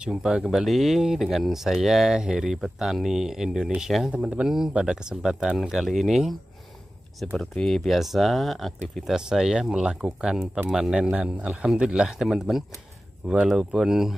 Jumpa kembali dengan saya Heri Petani Indonesia teman-teman pada kesempatan kali ini. Seperti biasa aktivitas saya melakukan pemanenan. Alhamdulillah teman-teman. Walaupun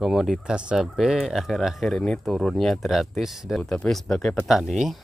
komoditas cabai akhir-akhir ini turunnya gratis tapi sebagai petani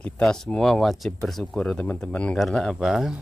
kita semua wajib bersyukur teman-teman. Karena apa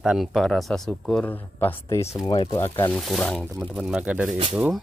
tanpa rasa syukur pasti semua itu akan kurang teman-teman. Maka dari itu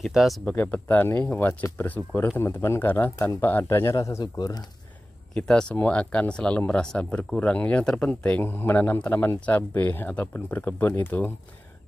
kita sebagai petani wajib bersyukur teman-teman karena tanpa adanya rasa syukur kita semua akan selalu merasa berkurang. Yang terpenting menanam tanaman cabai ataupun berkebun itu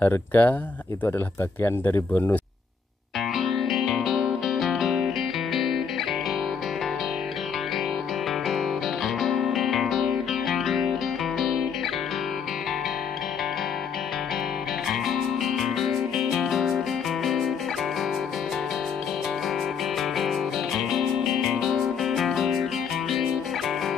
harga itu adalah bagian dari bonus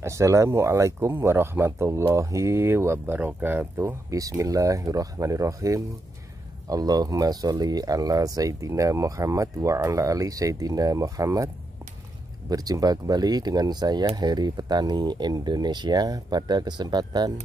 Assalamualaikum warahmatullahi wabarakatuh. Bismillahirrahmanirrahim. Allahumma sholli ala Sayyidina Muhammad wa ala ali Sayyidina Muhammad. Berjumpa kembali dengan saya Heri Petani Indonesia. Pada kesempatan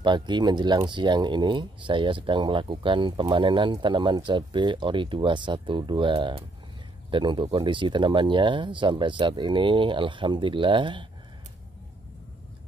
pagi menjelang siang ini Saya sedang melakukan pemanenan tanaman cabai ori 212 Dan untuk kondisi tanamannya sampai saat ini Alhamdulillah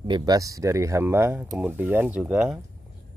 bebas dari hama kemudian juga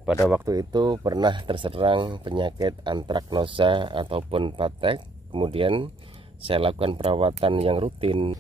pada waktu itu pernah terserang penyakit antraknosa ataupun patek. Kemudian saya lakukan perawatan yang rutin.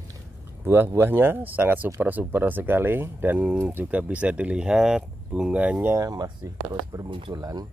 Buah-buahnya sangat super-super sekali dan juga bisa dilihat bunganya masih terus bermunculan.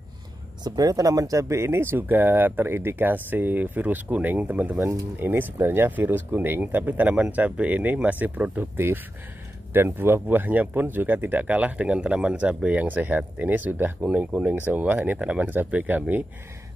Sebenarnya tanaman cabai ini juga terindikasi virus kuning teman-teman. Ini sebenarnya virus kuning tapi tanaman cabai ini masih produktif dan buah-buahnya pun juga tidak kalah dengan tanaman cabai yang sehat. Ini sudah kuning-kuning semua ini tanaman cabai kami.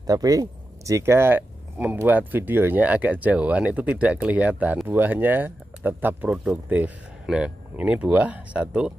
Tapi jika membuat videonya agak jauhan itu tidak kelihatan. Buahnya tetap produktif. Nah ini buah. Satu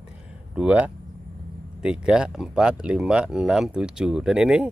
dua tiga empat lima enam tujuh. Dan ini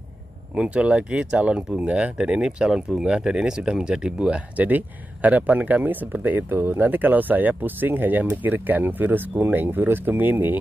muncul lagi calon bunga. Dan ini calon bunga. Dan ini sudah menjadi buah. Jadi harapan kami seperti itu. Nanti kalau saya pusing hanya mikirkan virus kuning virus gemini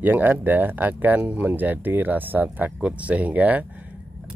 yang ada akan menjadi rasa takut sehingga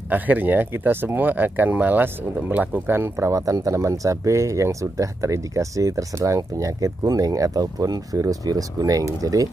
akhirnya kita semua akan malas untuk melakukan perawatan tanaman cabai yang sudah terindikasi terserang penyakit kuning ataupun virus-virus kuning. Jadi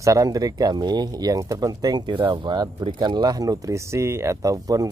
Saran dari kami yang terpenting dirawat, berikanlah nutrisi ataupun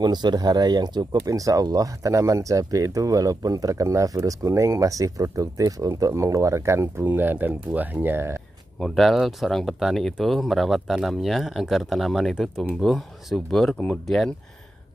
unsur hara yang cukup insya Allah tanaman cabai itu walaupun terkena virus kuning masih produktif untuk mengeluarkan bunga dan buahnya. Modal seorang petani itu merawat tanamnya agar tanaman itu tumbuh subur kemudian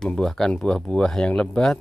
membuahkan buah-buah yang lebat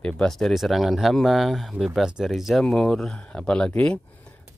bebas dari serangan hama bebas dari jamur apalagi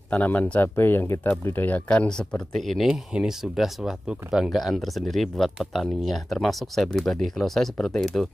tanaman cabai yang kita budidayakan seperti ini ini sudah suatu kebanggaan tersendiri buat petaninya. Termasuk saya pribadi. Kalau saya seperti itu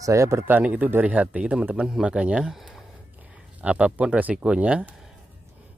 saya bertani itu dari hati teman-teman. Makanya apa pun resikonya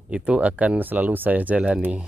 itu akan selalu saya jalani.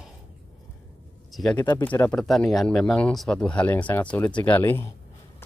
Jika kita bicara pertanian memang suatu hal yang sangat sulit sekali.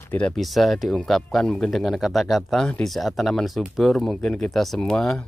Tidak bisa diungkapkan mungkin dengan kata-kata. Di saat tanaman subur mungkin kita semua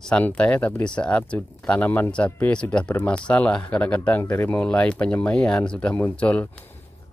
santai tapi di saat tanaman cabai sudah bermasalah kadang-kadang dari mulai penyemaian sudah muncul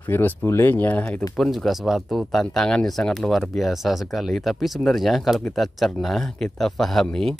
virus bulenya itu pun juga suatu tantangan yang sangat luar biasa sekali. Tapi sebenarnya kalau kita cerna kita pahami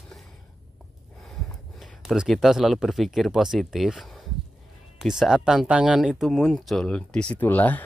terus kita selalu berpikir positif di saat tantangan itu muncul di situlah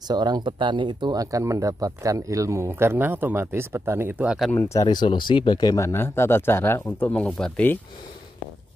seorang petani itu akan mendapatkan ilmu karena otomatis petani itu akan mencari solusi bagaimana tata cara untuk mengobati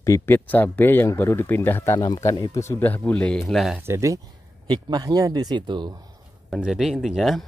bibit cabai yang baru dipindah tanamkan itu sudah boleh. Nah, jadi hikmahnya di situ. Jadi intinya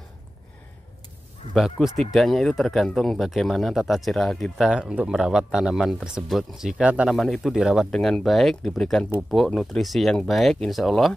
bagus tidaknya itu tergantung bagaimana tata cara kita untuk merawat tanaman tersebut jika tanaman itu dirawat dengan baik diberikan pupuk nutrisi yang baik insya Allah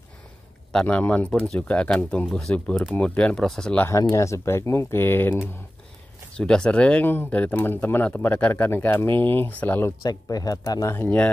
tanaman pun juga akan tumbuh subur. Kemudian proses lahannya sebaik mungkin. Sudah sering dari teman-teman atau rekan-rekan kami selalu cek pH tanahnya.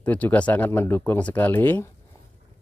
Itu juga sangat mendukung sekali.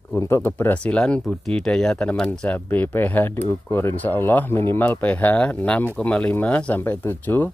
Untuk keberhasilan budidaya tanaman cabai pH diukur insya Allah minimal pH 6,5 sampai 7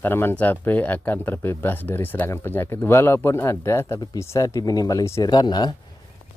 tanaman cabai akan terbebas dari serangan penyakit. Walaupun ada tapi bisa diminimalisir. Karena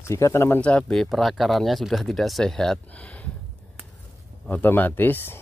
jika tanaman cabai perakarannya sudah tidak sehat otomatis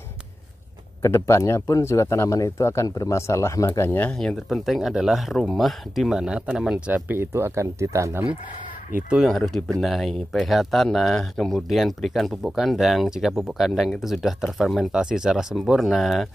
ke depannya pun juga tanaman itu akan bermasalah. Makanya yang terpenting adalah rumah di mana tanaman cabai itu akan ditanam itu yang harus dibenahi. pH tanah kemudian berikan pupuk kandang. Jika pupuk kandang itu sudah terfermentasi secara sempurna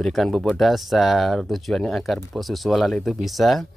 berikan pupuk dasar tujuannya agar pupuk susulan itu bisa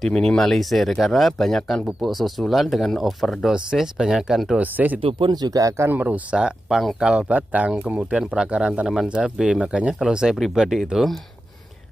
diminimalisir karena banyakkan pupuk susulan dengan overdosis banyakkan dosis itu pun juga akan merusak pangkal batang kemudian perakaran tanaman cabai. Makanya kalau saya pribadi itu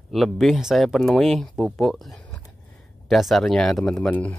lebih saya penuhi pupuk dasarnya teman-teman.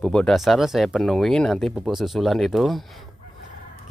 Pupuk dasar saya penuhi nanti pupuk susulan itu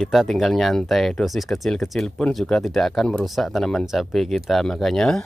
kita tinggal nyantai. Dosis kecil-kecil pun juga tidak akan merusak tanaman cabai kita. Makanya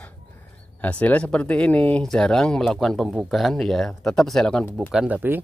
hasilnya seperti ini. Jarang melakukan pemupukan ya. Tetap saya lakukan pemupukan tapi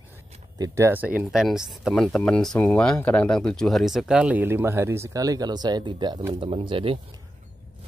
tidak seintens teman-teman semua. Kadang-kadang tujuh hari sekali lima hari sekali kalau saya tidak teman-teman. Jadi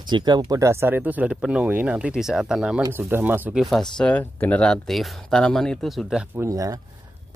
jika pupuk dasar itu sudah dipenuhi nanti di saat tanaman sudah masuki fase generatif tanaman itu sudah punya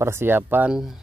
persiapan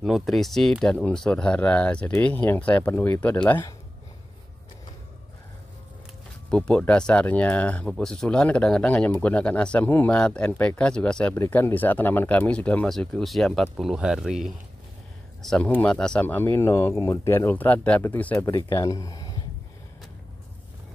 nutrisi dan unsur hara. Jadi yang saya penuhi itu adalah pupuk dasarnya pupuk susulan kadang-kadang hanya menggunakan asam humat. NPK juga saya berikan di saat tanaman kami sudah masuki usia 40 hari. Asam humat asam amino kemudian ultradap itu saya berikan.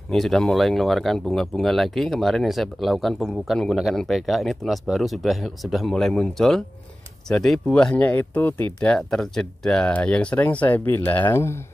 Ini sudah mulai mengeluarkan bunga-bunga lagi. Kemarin yang saya lakukan pemupukan menggunakan NPK ini tunas baru sudah sudah mulai muncul. Jadi buahnya itu tidak terjeda. Yang sering saya bilang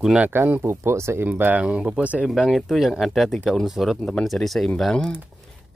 gunakan pupuk seimbang. Pupuk seimbang itu yang ada tiga unsur teman-teman. Jadi seimbang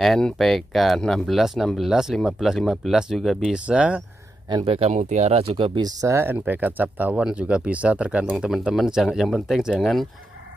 NPK 16 16 15 15 juga bisa. NPK mutiara juga bisa. NPK cap tawon juga bisa tergantung teman-teman. Yang penting jangan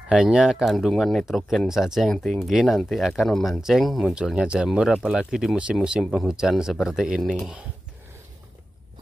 hanya kandungan nitrogen saja yang tinggi nanti akan memancing munculnya jamur apalagi di musim-musim penghujan seperti ini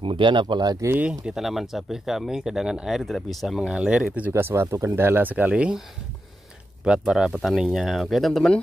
Kemudian apalagi di tanaman cabai kami kedangan air tidak bisa mengalir itu juga suatu kendala sekali buat para petaninya. Oke teman-teman,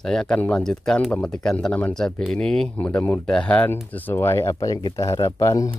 saya akan melanjutkan pemetikan tanaman cabai ini. Mudah-mudahan sesuai apa yang kita harapkan.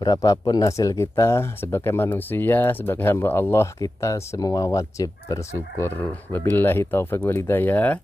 Berapapun hasil kita sebagai manusia, sebagai hamba Allah kita semua wajib bersyukur. Wabillahi taufik walidayah.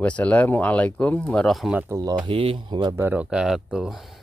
Wassalamualaikum warahmatullahi wabarakatuh.